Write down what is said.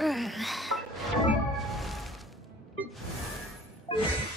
Ugh.